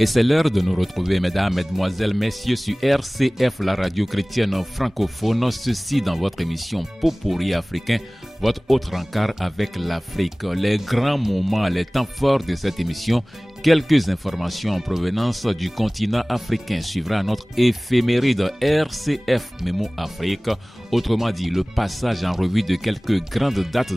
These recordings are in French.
Et c'est l'heure de nous retrouver, mesdames, mesdemoiselles, messieurs, sur RCF, la radio chrétienne francophone. Ceci dans votre émission Popori africain, votre autre encart avec l'Afrique. Les grands moments, les temps forts de cette émission, quelques informations en provenance du continent africain suivra notre éphéméride RCF Mémo Afrique. Autrement dit, le passage en revue de quelques grandes dates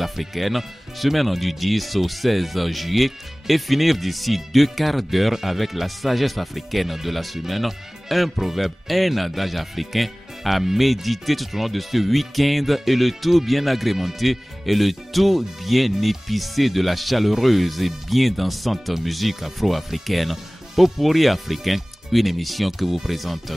africaines, semaine du 10 au 16 juillet, et finir d'ici deux quarts d'heure avec la sagesse africaine de la semaine, un proverbe, un adage africain à méditer tout au long de ce week-end et le tout bien agrémenté et le tout bien épicé de la chaleureuse et bien dansante musique afro-africaine. Popori africain, une émission que vous présente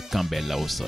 Campbell Lawson.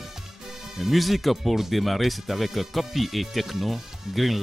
Musique pour démarrer, c'est avec Copy et Techno, Green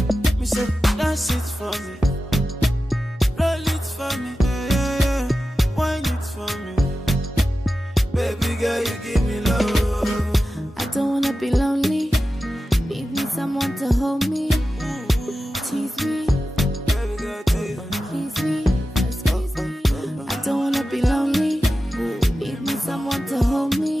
me me,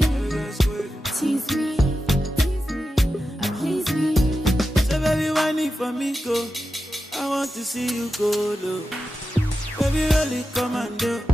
please me. So baby, for me, go. I want to see you go low. Baby, really come and do.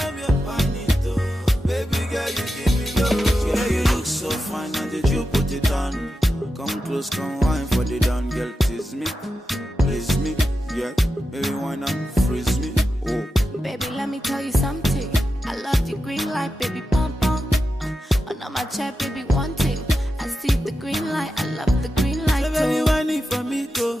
Green light, baby, pump pump. Uh, under my chair, baby, one thing. I see the green light, I love the green light so baby, wine it for me, go.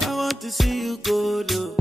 I want to see you go low.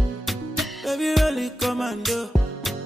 Baby, really come and do.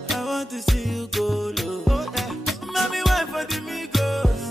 I want to see you go low. Oh, eh. Mommy, wine for the migos.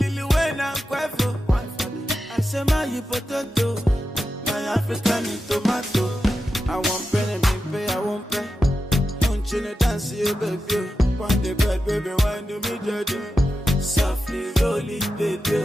Lily Wayne and Quavo. I say my you potato, my African tomato. Baby, wine do me dirty. Softly roll it, baby.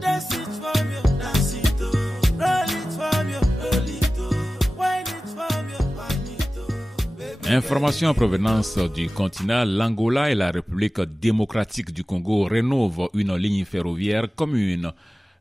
Dance it for me, dance it oh. Roll it for me, roll it oh. Wine it for me, wine it oh. Baby, Information en provenance du continent, l'Angola et la République démocratique du Congo rénovent une ligne ferroviaire commune.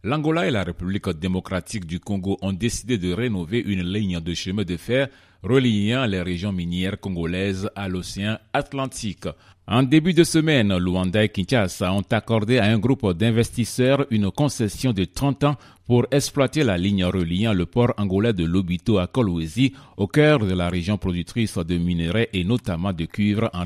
L'Angola et la République démocratique du Congo ont décidé de rénover une ligne de chemin de fer reliant les régions minières congolaises à l'océan Atlantique. En début de semaine, Luanda et Kinshasa ont accordé à un groupe d'investisseurs une concession de 30 ans pour exploiter la ligne reliant le port angolais de Lobito à Kolwezi, au cœur de la région productrice de minerais et notamment de cuivre en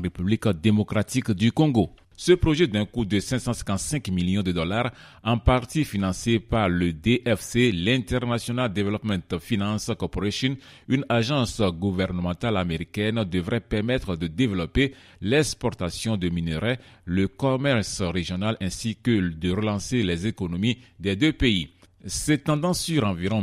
République démocratique du Congo. Ce projet d'un coût de 555 millions de dollars, en partie financé par le DFC, l'International Development Finance Corporation, une agence gouvernementale américaine, devrait permettre de développer l'exportation de minerais, le commerce régional ainsi que de relancer les économies des deux pays. S'étendant sur environ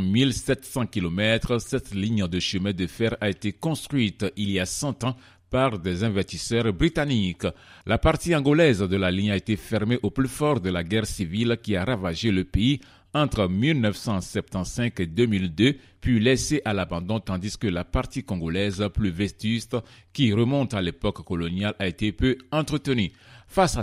1700 km, cette ligne de chemin de fer a été construite il y a 100 ans par des investisseurs britanniques. La partie angolaise de la ligne a été fermée au plus fort de la guerre civile qui a ravagé le pays entre 1975 et 2002, puis laissée à l'abandon, tandis que la partie congolaise plus vétuste, qui remonte à l'époque coloniale, a été peu entretenue. Face à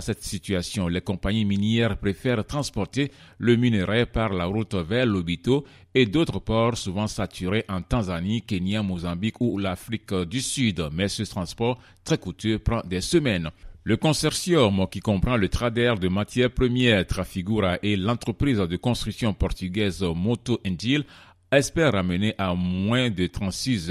cette situation, les compagnies minières préfèrent transporter le minerai par la route vers Lobito et d'autres ports souvent saturés en Tanzanie, Kenya, Mozambique ou l'Afrique du Sud. Mais ce transport très coûteux prend des semaines. Le consortium, qui comprend le trader de matières premières Trafigura et l'entreprise de construction portugaise Moto Engil, espère ramener à moins de 36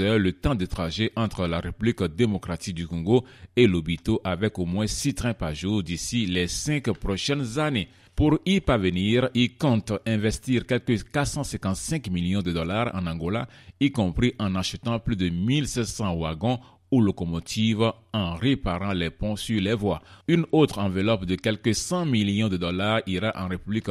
heures le temps de trajet entre la République démocratique du Congo et l'Obito avec au moins 6 trains par jour d'ici les 5 prochaines années. Pour y parvenir, il compte investir quelques 455 millions de dollars en Angola, y compris en achetant plus de 1700 wagons ou locomotives en réparant les ponts sur les voies. Une autre enveloppe de quelques 100 millions de dollars ira en République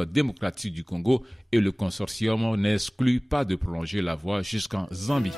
démocratique du Congo et le consortium n'exclut pas de prolonger la voie jusqu'en Zambie.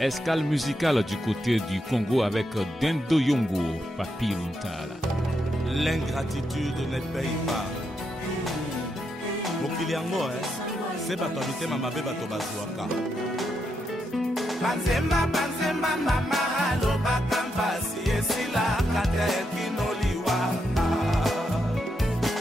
Escale musicale du côté du Congo avec Dendo Yongo, Papi Luntala. L'ingratitude ne paye pas. Banzemba banzemba mama alobaka mpasi esilaka te kino liwa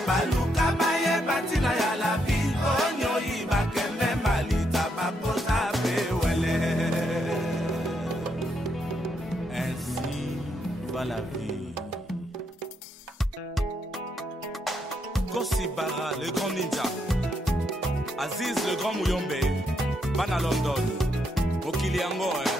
baluka bayeba ntina ya labi onyoi bakende malita bapota pe wele. Ainsi va la vie. Kosibara, le grand ninja. Aziz, le grand Mouyombe Bana London mokili yango eh.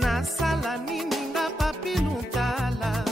nasala nini nga papilutala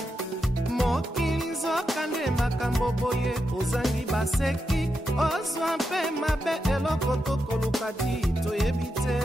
mokili nzoka nde makambo boye ozangi baseki. Ozwa mpe mabe eloko tokoluka di toyebi te.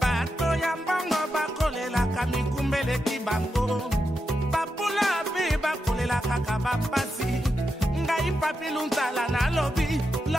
Bato ya mbongo bakolelaka mikumbeleki bango bapula mpe bakolela kaka bapasi. Ngai papiluntala nalobi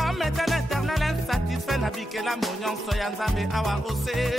un éternel insatisfait na bikelamu nyonso ya nzambe awa ose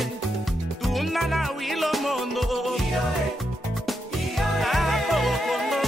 tuna na wilo mondo abokondo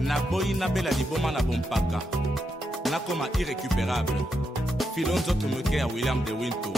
naboyi nabela liboma na bompaka. Nakoma irrécupérable. Filo nzoto moke ya william de winto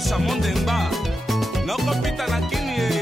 samondemba nokopita na kini. e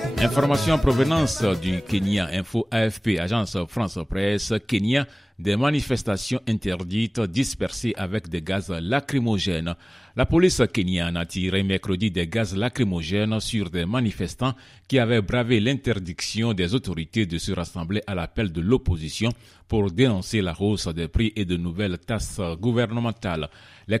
Information en provenance du Kenya, Info AFP, agence France Presse, Kenya, des manifestations interdites dispersées avec des gaz lacrymogènes. La police kenyane a tiré mercredi des gaz lacrymogènes sur des manifestants qui avaient bravé l'interdiction des autorités de se rassembler à l'appel de l'opposition pour dénoncer la hausse des prix et de nouvelles tasses gouvernementales. Les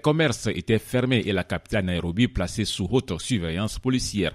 commerces étaient fermés et la capitale Nairobi placée sous haute surveillance policière.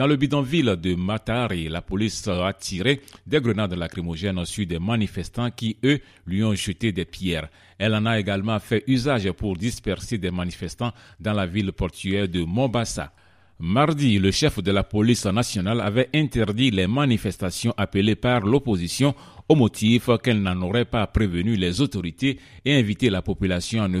Dans le bidonville de Matari, la police a tiré des grenades lacrymogènes sur des manifestants qui, eux, lui ont jeté des pierres. Elle en a également fait usage pour disperser des manifestants dans la ville portuaire de Mombasa. Mardi, le chef de la police nationale avait interdit les manifestations appelées par l'opposition au motif qu'elle n'en aurait pas prévenu les autorités et invité la population à ne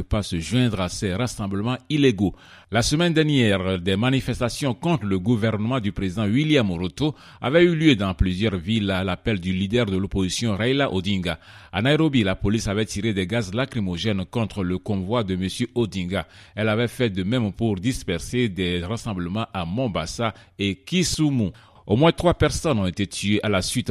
pas se joindre à ces rassemblements illégaux. La semaine dernière, des manifestations contre le gouvernement du président William Ruto avaient eu lieu dans plusieurs villes à l'appel du leader de l'opposition Raila Odinga. À Nairobi, la police avait tiré des gaz lacrymogènes contre le convoi de M. Odinga. Elle avait fait de même pour disperser des rassemblements à Mombasa et Kisumu. Au moins trois personnes ont été tuées à la suite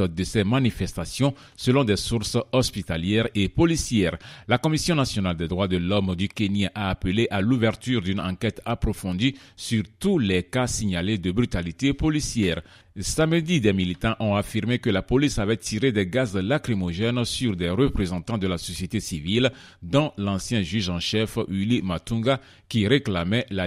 de ces manifestations, selon des sources hospitalières et policières. La Commission nationale des droits de l'homme du Kenya a appelé à l'ouverture d'une enquête approfondie sur tous les cas signalés de brutalité policière. Samedi, des militants ont affirmé que la police avait tiré des gaz lacrymogènes sur des représentants de la société civile, dont l'ancien juge en chef Uli Matunga, qui réclamait la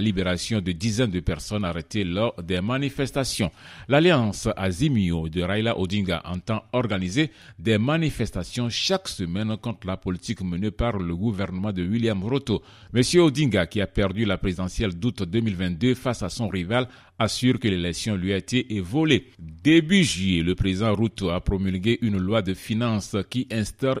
libération de dizaines de personnes arrêtées lors des manifestations. L'alliance Azimio de Raila Odinga entend organiser des manifestations chaque semaine contre la politique menée par le gouvernement de William Ruto. Monsieur Odinga, qui a perdu la présidentielle d'août 2022 face à son rival, assure que l'élection lui a été volée. Début juillet, le président Ruto a promulgué une loi de finances qui instaure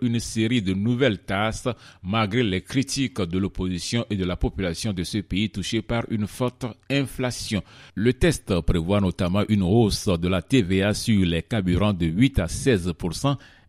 une série de nouvelles tasses malgré les critiques de l'opposition et de la population de ce pays touché par une forte inflation. Le test prévoit notamment une hausse de la TVA sur les carburants de 8 à 16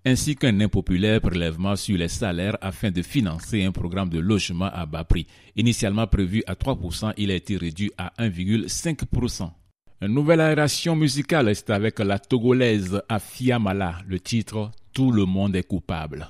ainsi qu'un impopulaire prélèvement sur les salaires afin de financer un programme de logement à bas prix. Initialement prévu à 3%, il a été réduit à 1,5%. Une nouvelle aération musicale est avec la togolaise Afia Mala, le titre Tout le monde est coupable.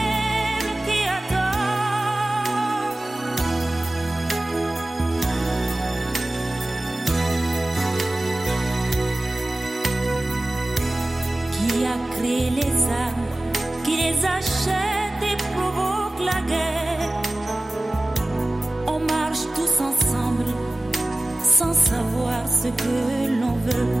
Que l'on veut,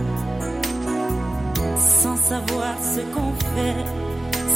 sans savoir ce qu'on fait,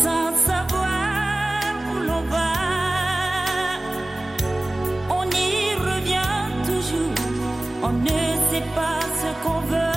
sans savoir où l'on va. On y revient toujours, on ne sait pas ce qu'on veut.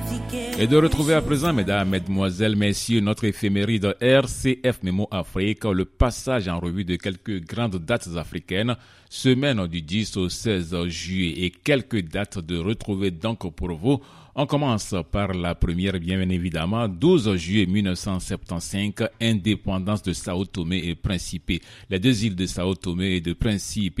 Et de retrouver à présent, mesdames, mesdemoiselles, messieurs, notre éphéméride RCF Mémo Afrique, le passage en revue de quelques grandes dates africaines, semaine du 10 au 16 juillet et quelques dates de retrouver donc pour vous. On commence par la première, bien évidemment, 12 juillet 1975, indépendance de Sao Tomé et Principe. Les deux îles de Sao Tomé et de Principe,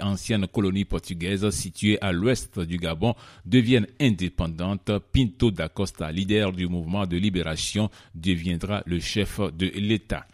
anciennes colonies portugaises situées à l'ouest du Gabon, deviennent indépendantes. Pinto da Costa, leader du mouvement de libération, deviendra le chef de l'État.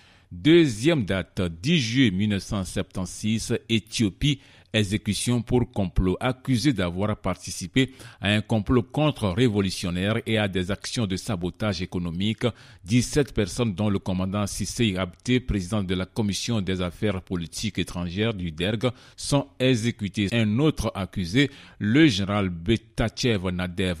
Deuxième date, 10 juillet 1976, Éthiopie, exécution pour complot, accusé d'avoir participé à un complot contre-révolutionnaire et à des actions de sabotage économique. 17 personnes dont le commandant Sissé Abté, président de la commission des affaires politiques étrangères du DERG, sont exécutés. Un autre accusé, le général Betachev Nadev,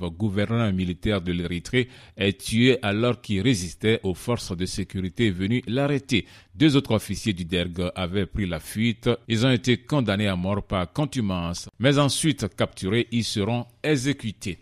gouverneur militaire de l'Érythrée, est tué alors qu'il résistait aux forces de sécurité venues l'arrêter. Deux autres officiers du DERG avaient pris la fuite. Ils ont été condamnés à mort par contumance, mais ensuite capturés, ils seront exécutés.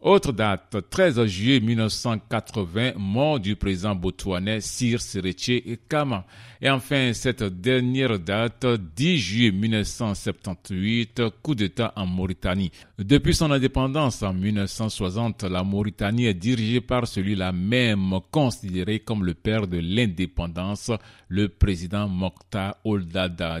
Autre date, 13 juillet 1980, mort du président botswanais Sir Seretse Kama. Et enfin, cette dernière date, 10 juillet 1978, coup d'État en Mauritanie. Depuis son indépendance en 1960, la Mauritanie est dirigée par celui-là même considéré comme le père de l'indépendance, le président Mokhtar Oldada.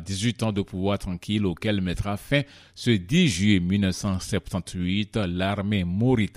18 ans de pouvoir tranquille auquel mettra fin ce 10 juillet 1978 l'armée mauritanienne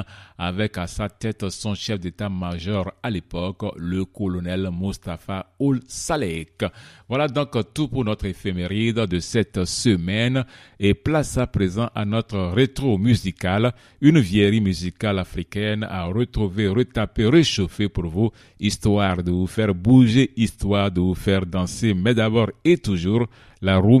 avec à sa tête son chef d'état-major à l'époque, le colonel Mustafa Ould Salek. Voilà donc tout pour notre éphéméride de cette semaine et place à présent à notre rétro musical, une vieillerie musicale africaine à retrouver, retaper, réchauffer pour vous, histoire de vous faire bouger, histoire de vous faire danser, mais d'abord et toujours la roue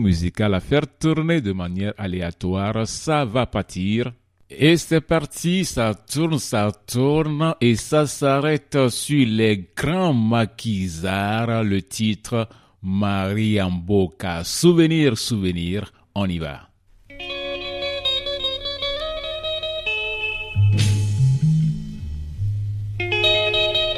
musicale à faire tourner de manière aléatoire, ça va pâtir. Et c'est parti, ça tourne, ça tourne, et ça s'arrête sur les grands maquisards, le titre Mariamboka. Souvenir, souvenir, on y va.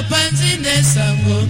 Ya solo panzi nde sango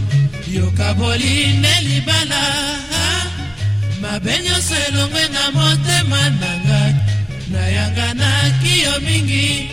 yoka boline libala. Mabe nyonso elongwe na motema na ngai nayanganaki yo mingi.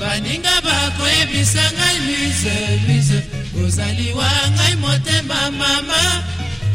Baninga bakoyebisa ngai lise lise ozali wa ngai motema mama.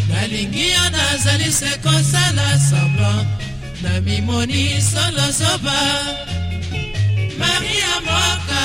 Nalingi yo nazali se kosala semblant na mimoni solo zoba maria mboka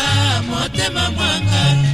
motema mwanga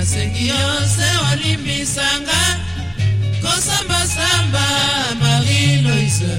nasengi yo se olimbisanga kosambasamba marie loise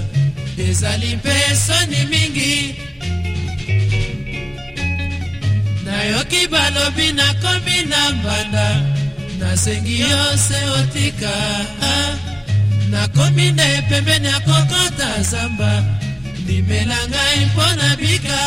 ezali mpe soni mingi. Nayoki balobi nakomi na mbanda. Nasengi yo se otika. Nakomi nde pembeni ya kokota zamba. Ndimela ngai mpo na bika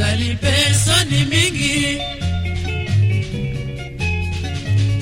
ezali mpe soni mingi.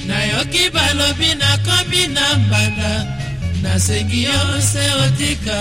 Nayoki balobi nakomi na mbanda nasengi yo otika.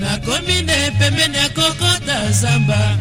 Nakomi nde pembeni ya kokota zamba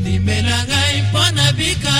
ndimela ngai mpo na bika.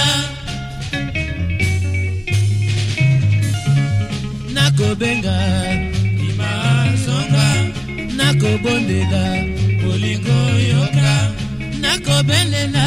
Nakobenga imazonga nakobondela bolingo yoka nakobelela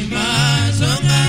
imazonga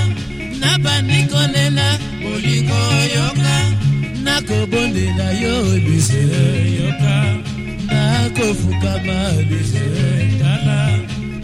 nabandi kolela bolingo yoka nakobondela yo lise yoka nakofukama lise tala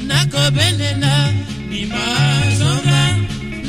nakobelela imazonga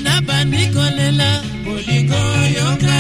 nabandi kolela bolingo yoka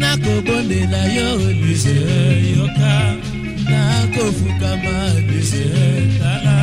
nakobondela yo lise yoka nakofukama lise tala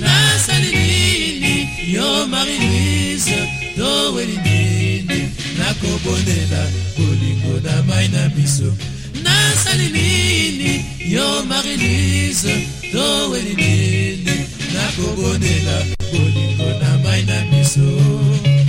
nasali nini yo marie-louise towelinini nakobonela bolingo na mai na biso. Nasali nini? Yo marie-louise towelinini nakobonela bolingo na mai na biso.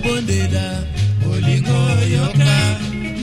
Nakobondela bolingo yoka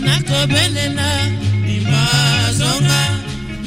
nakobelela imazonga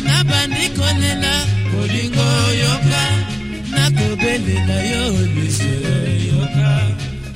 nabandi kolela bolingo yoka nakobelela yo lise yoka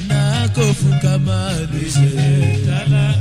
nakofukama lise tala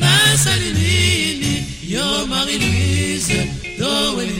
nasali nini yo marie louise toweli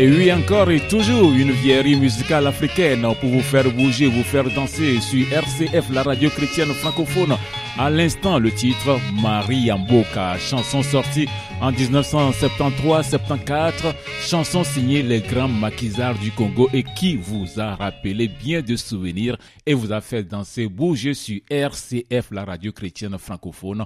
Et oui, encore et toujours une vieillerie musicale africaine pour vous faire bouger, vous faire danser sur RCF, la radio chrétienne francophone. À l'instant, le titre Marie Amboka, chanson sortie en 1973-74, chanson signée les grands maquisards du Congo et qui vous a rappelé bien de souvenirs et vous a fait danser, bouger sur RCF, la radio chrétienne francophone,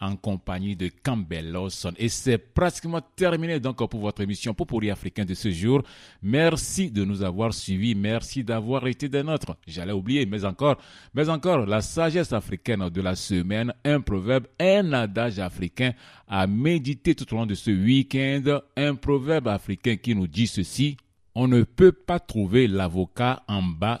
en compagnie de Campbell Lawson. Et c'est pratiquement terminé donc pour votre émission Popori africain de ce jour. Merci de nous avoir suivis, merci d'avoir été des nôtres. J'allais oublier, mais encore, mais encore, la sagesse africaine de la semaine, un proverbe, un adage africain à méditer tout de ce week-end, un proverbe africain qui nous dit ceci. On ne peut pas trouver l'avocat en bas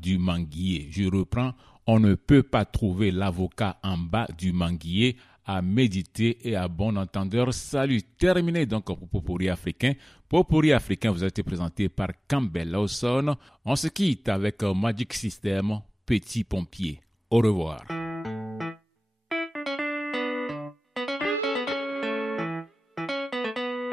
du manguier. Je reprends. On ne peut pas trouver l'avocat en bas du manguier à méditer et à bon entendeur. Salut, terminé donc pour Popori africain. Popori africain vous a été présenté par Campbell Lawson. On se quitte avec Magic System, Petit Pompier. Au revoir.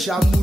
shall move.